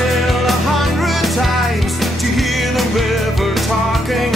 a hundred times to hear the river talking.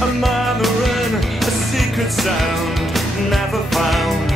A murmuring, a secret sound never found.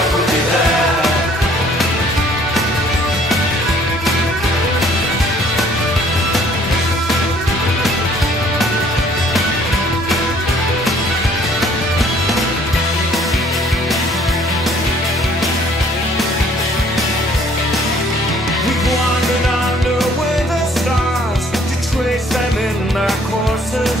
our courses,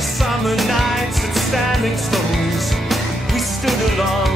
summer nights at standing stones. We stood alone.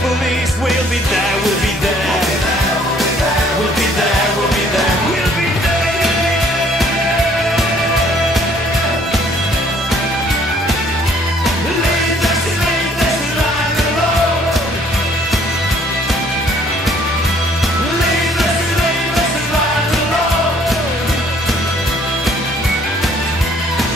police. We'll be there, we'll be there.